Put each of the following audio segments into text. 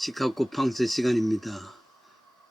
시카고 팡스 시간입니다.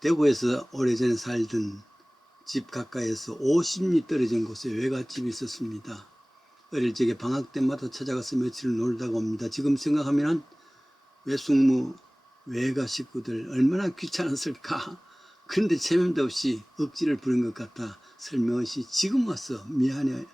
대구에서 오래전에 살던 집 가까이에서 50리 떨어진 곳에 외갓집이 있었습니다. 어릴 적에 방학 때마다 찾아가서 며칠을 놀다가 옵니다. 지금 생각하면 외숙모 외가 식구들 얼마나 귀찮았을까. 그런데 체면도 없이 억지를 부린 것 같아 설명 없이 지금 와서 미안해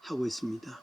하고 있습니다.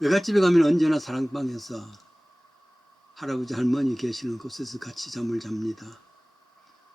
외갓집에 가면 언제나 사랑방에서 할아버지 할머니 계시는 곳에서 같이 잠을 잡니다.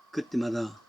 그때마다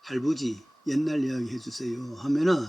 할부지 옛날 이야기 해주세요 하면은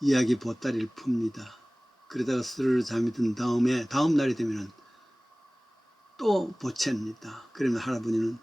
이야기 보따리를 풉니다. 그러다가 스르르 잠이 든 다음에 다음 날이 되면은 또 보채입니다. 그러면 할아버지는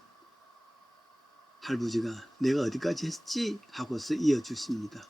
할부지가 내가 어디까지 했지 하고서 이어주십니다.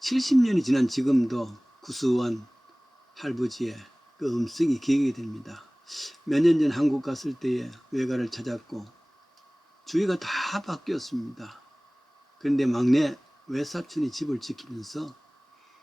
70년이 지난 지금도 구수한 할부지의 그 음성이 기억이 됩니다. 몇 년 전 한국 갔을 때에 외가를 찾았고 주위가 다 바뀌었습니다. 그런데 막내 외사촌이 집을 지키면서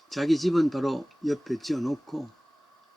자기 집은 바로 옆에 지어놓고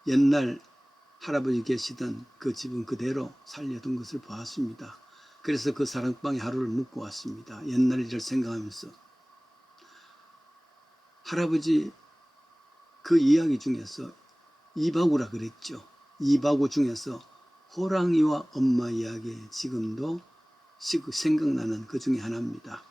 옛날 할아버지 계시던 그 집은 그대로 살려둔 것을 보았습니다. 그래서 그 사랑방에 하루를 묵고 왔습니다. 옛날 일을 생각하면서 할아버지 그 이야기 중에서 이바구라 그랬죠. 이바구 중에서 호랑이와 엄마 이야기 지금도 생각나는 그 중에 하나입니다.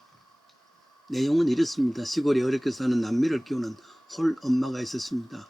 내용은 이렇습니다. 시골에 어렵게 사는 남매를 키우는 홀 엄마가 있었습니다.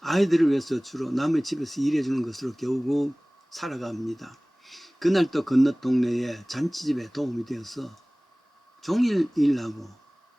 아이들을 위해서 주로 남의 집에서 일해주는 것으로 겨우고 살아갑니다. 그날 또 건너 동네에 잔치집에 도움이 되어서 종일 일하고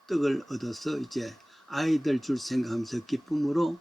떡을 얻어서 이제 아이들 줄 생각하면서 기쁨으로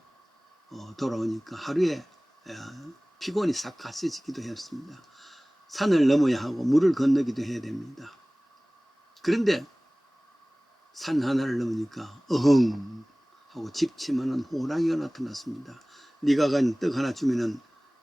어, 돌아오니까 하루에 어, 피곤이 싹 가세지기도 했습니다. 산을 넘어야 하고 물을 건너기도 해야 됩니다. 그런데 산 하나를 넘으니까 어흥 하고 집치만은 호랑이가 나타났습니다. 네가 간 떡 하나 주면은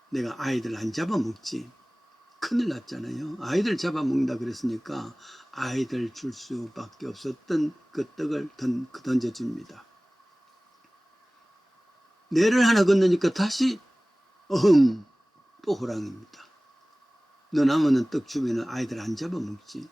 내가 아이들 안 잡아먹지. 큰일 났잖아요. 아이들 잡아먹는다 그랬으니까 아이들 줄 수밖에 없었던 그 떡을 던, 던져줍니다. 내를 하나 건너니까 다시 어흥 또 호랑입니다. 너 남은 떡 주면은 아이들 안 잡아먹지.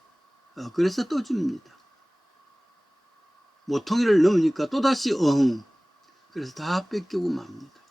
어, 그래서 또 줍니다. 모퉁이를 넣으니까 또다시 어흥. 그래서 다 뺏기고 맙니다.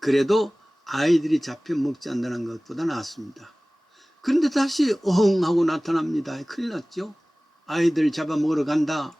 그래도 아이들이 잡혀 먹지 않는다는 것보다 낫습니다. 그런데 다시 어흥 하고 나타납니다. 큰일 났죠? 아이들 잡아먹으러 간다.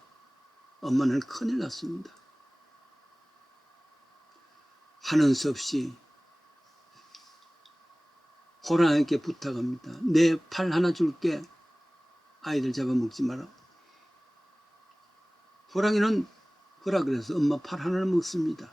엄마는 큰일 났습니다. 하는 수 없이 호랑이께 부탁합니다. 내 팔 하나 줄게. 아이들 잡아먹지 마라. 호랑이는 그라 그래서 엄마 팔 하나를 먹습니다.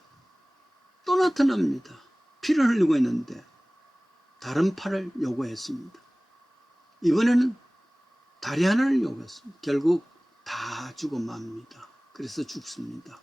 또 나타납니다. 피를 흘리고 있는데 다른 팔을 요구했습니다. 이번에는 다리 하나를 요구했습니다. 결국 다 죽어 맙니다. 그래서 죽습니다.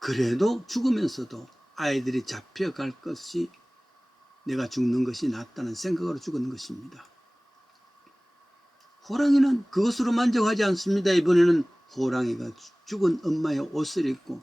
그래도 죽으면서도 아이들이 잡혀갈 것이 내가 죽는 것이 낫다는 생각으로 죽은 것입니다. 호랑이는 그것으로 만족하지 않습니다. 이번에는 호랑이가 죽은 엄마의 옷을 입고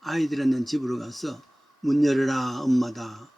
아이들 있는 집으로 가서 문 열어라 엄마다.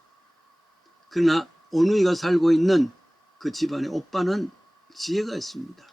그러나 오누이가 살고 있는 그 집안의 오빠는 지혜가 있습니다.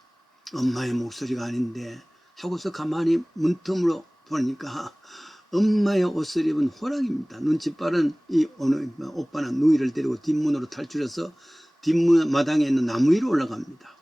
엄마의 목소리가 아닌데 하고서 가만히 문틈으로 보니까 엄마의 옷을 입은 호랑입니다. 눈치 빠른 이 오누이, 오빠는 누이를 데리고 뒷문으로 탈출해서 뒷문 마당에 있는 나무 위로 올라갑니다.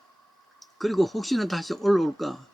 그리고 혹시나 다시 올라올까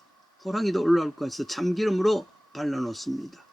호랑이도 올라올까 해서 참기름으로 발라놓습니다.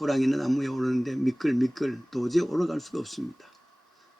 호랑이는 나무에 오르는데 미끌미끌 도저히 올라갈 수가 없습니다.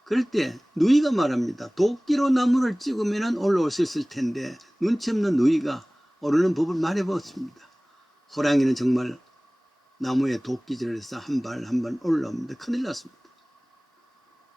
그럴 때 누이가 말합니다. 도끼로 나무를 찍으면 올라올 수 있을 텐데 눈치 없는 누이가 오르는 법을 말해보았습니다. 호랑이는 정말 나무에 도끼질을 해서 한 발 한 발 올라옵니다. 큰일 났습니다.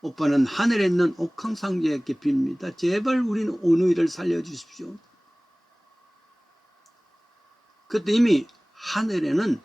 오빠는 하늘에 있는 옥황상제에게 빕니다. 제발 우리는 오누이를 살려주십시오. 그때 이미 하늘에는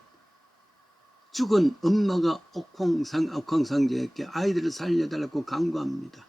죽은 엄마가 옥황상, 옥황상제에게 아이들을 살려달라고 강구합니다.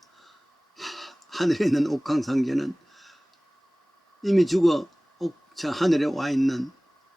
하늘에 있는 옥황상제는 이미 죽어 옥, 저 하늘에 와 있는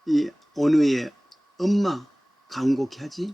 이 오누이의 엄마 강곡해 하지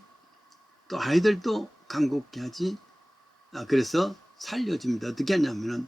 또 아이들도 강곡해 하지 아, 그래서 살려줍니다. 어떻게 하냐면은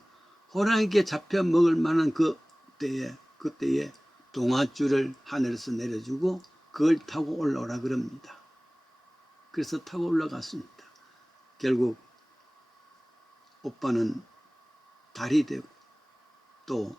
호랑이께 잡혀 먹을 만한 그 때에 그때에 동아줄을 하늘에서 내려주고 그걸 타고 올라오라 그럽니다. 그래서 타고 올라갔습니다. 결국 오빠는 달이 되고 또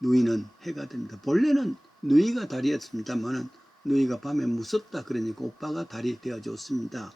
누이는 해가 됩니다. 본래는 누이가 달이었습니다만은 누이가 밤에 무섭다 그러니까 오빠가 달이 되어줬습니다.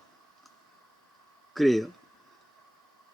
그래요.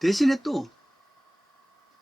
대신에 또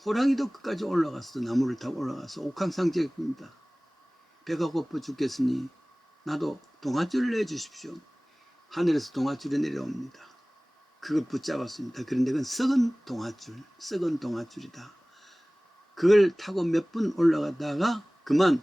호랑이도 끝까지 올라갔어. 나무를 타고 올라가서 옥황상제입니다. 배가 고파 죽겠으니 나도 동아줄을 내주십시오. 하늘에서 동아줄이 내려옵니다. 그걸 붙잡았습니다. 그런데 그건 썩은 동아줄, 썩은 동아줄이다. 그걸 타고 몇 분 올라가다가 그만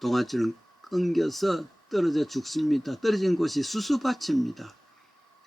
동아줄은 끊겨서 떨어져 죽습니다. 떨어진 곳이 수수밭입니다.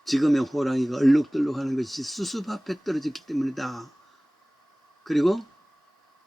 지금의 호랑이가 얼룩덜룩하는 것이 수수밭에 떨어졌기 때문이다. 그리고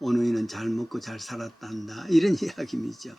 오누이는 잘 먹고 잘 살았단다. 이런 이야기이죠.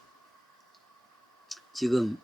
지금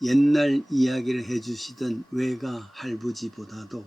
옛날 이야기를 해주시던 외가 할부지보다도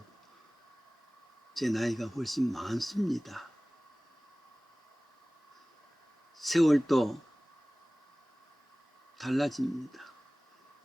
제 나이가 훨씬 많습니다. 세월도 달라집니다.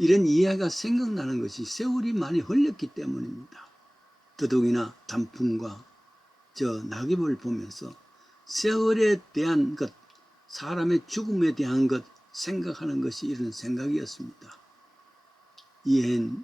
이런 이야기가 생각나는 것이 세월이 많이 흘렸기 때문입니다. 더더욱이나 단풍과 저 낙엽을 보면서 세월에 대한 것, 사람의 죽음에 대한 것 생각하는 것이 이런 생각이었습니다. 이혜인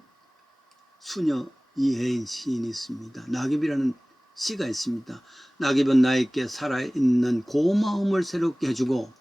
수녀 이혜인 시인이 있습니다. 낙엽이라는 시가 있습니다. 낙엽은 나에게 살아있는 고마움을 새롭게 해주고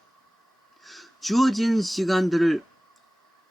주어진 시간들을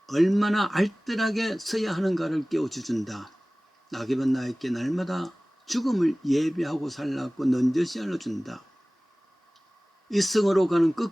얼마나 알뜰하게 써야 하는가를 깨워주준다. 낙엽은 나에게 날마다 죽음을 예비하고 살라고 넌저시 알려준다. 이 성으로 가는 끝,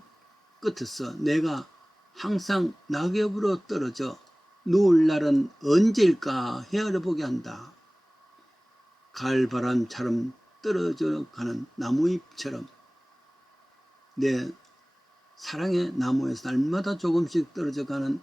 끝에서 내가 항상 낙엽으로 떨어져 누울 날은 언제일까 헤아려보게 한다. 가을바람처럼 떨어져 가는 나무잎처럼 내 사랑의 나무에서 날마다 조금씩 떨어져 가는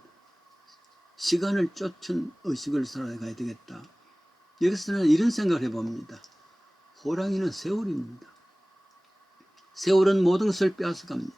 시간을 쫓은 의식을 살아가야 되겠다. 여기서는 이런 생각을 해봅니다. 호랑이는 세월입니다. 세월은 모든 것을 빼앗아갑니다.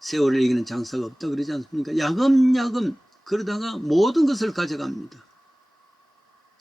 세월을 이기는 장사가 없다 그러지 않습니까? 야금야금 그러다가 모든 것을 가져갑니다.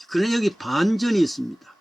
그러나 여기 반전이 있습니다.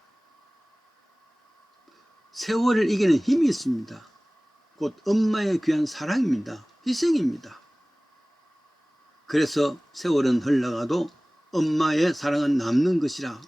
세월을 이기는 힘이 있습니다. 곧 엄마의 귀한 사랑입니다. 희생입니다. 그래서 세월은 흘러가도 엄마의 사랑은 남는 것이라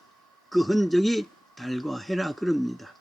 그 흔적이 달과 해라 그럽니다.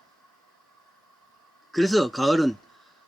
그래서 가을은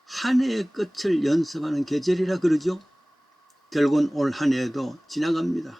한 해의 끝을 연습하는 계절이라 그러죠. 결국은 올 한 해도 지나갑니다.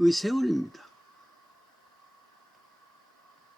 이 세월입니다.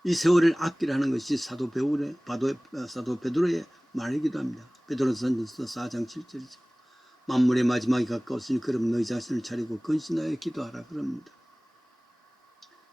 이 세월을 아끼라는 것이 사도 베드로의 말이기도 합니다. 베드로전서 4장 7절이죠. 만물의 마지막이 가까웠으니 그럼 너희 자신을 차리고 근신하여 기도하라 그럽니다.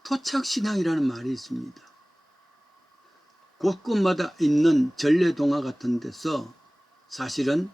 토착신앙이라는 말이 있습니다. 곳곳마다 있는 전래동화 같은 데서 사실은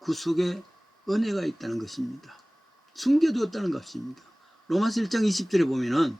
구속에 은혜가 있다는 것입니다. 숨겨두었다는 것입니다. 로마서 1장 20절에 보면은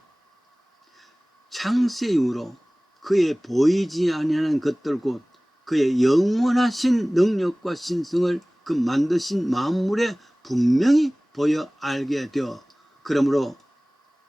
창세 이후로 그의 보이지 아니하는 것들 곧 그의 영원하신 능력과 신성을 그 만드신 만물에 분명히 보여 알게 되어 그러므로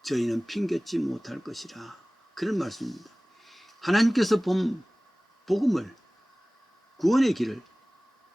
저희는 핑계치 못할 것이라 그런 말씀입니다. 하나님께서 본 복음을 구원의 길을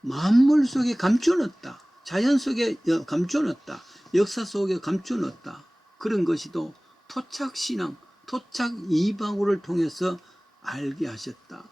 만물 속에 감춰놨다. 자연 속에 감춰놨다. 역사 속에 감춰놨다. 그런 것이 또 토착신앙, 토착 이방우를 통해서 알게 하셨다.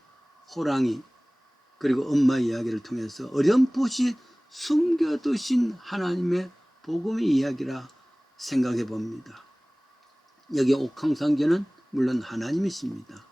호랑이 그리고 엄마 이야기를 통해서 어렴풋이 숨겨두신 하나님의 복음의 이야기라 생각해 봅니다. 여기 옥황상제는 물론 하나님이십니다.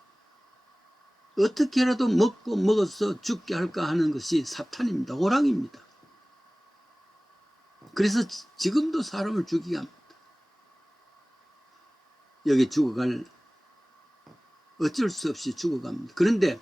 어떻게라도 먹고 먹어서 죽게 할까 하는 것이 사탄입니다. 호랑입니다. 그래서 지금도 사람을 죽이게 합니다. 여기 죽어갈 어쩔 수 없이 죽어갑니다. 그런데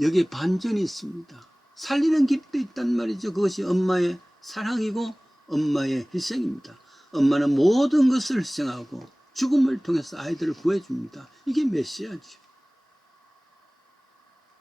여기에 반전이 있습니다. 살리는 길도 있단 말이죠. 그것이 엄마의 사랑이고 엄마의 희생입니다. 엄마는 모든 것을 희생하고 죽음을 통해서 아이들을 구해줍니다. 이게 메시아죠.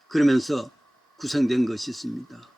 그러면서 구성된 것이 있습니다.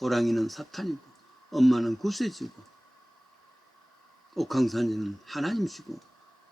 호랑이는 사탄이고 엄마는 구세주고 옥황산지는 하나님이시고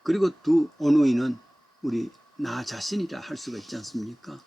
그리고 두 언우이는 우리 나 자신이라 할 수가 있지 않습니까?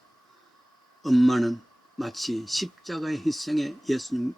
엄마는 마치 십자가의 희생의 예수님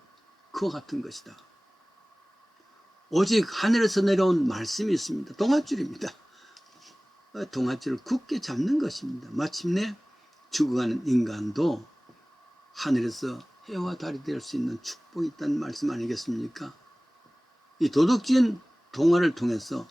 그와 같은 것이다. 오직 하늘에서 내려온 말씀이 있습니다. 동아줄입니다. 어, 동아줄을 굳게 잡는 것입니다. 마침내 죽어가는 인간도 하늘에서 해와 달이 될 수 있는 축복이 있다는 말씀 아니겠습니까? 이 도덕진 동화를 통해서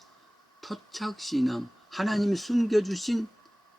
토착신앙, 하나님이 숨겨주신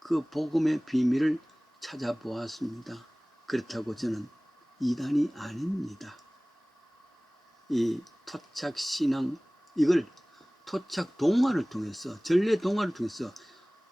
그 복음의 비밀을 찾아보았습니다. 그렇다고 저는 이단이 아닙니다. 이 토착 신앙, 이걸 토착 동화를 통해서, 전래 동화를 통해서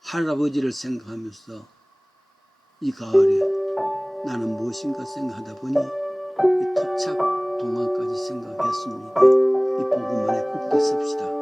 할아버지를 생각하면서 이 가을에 나는 무엇인가 생각하다 보니 이 토착 동화까지 생각했습니다. 이 복음 안에 굳게 섭시다.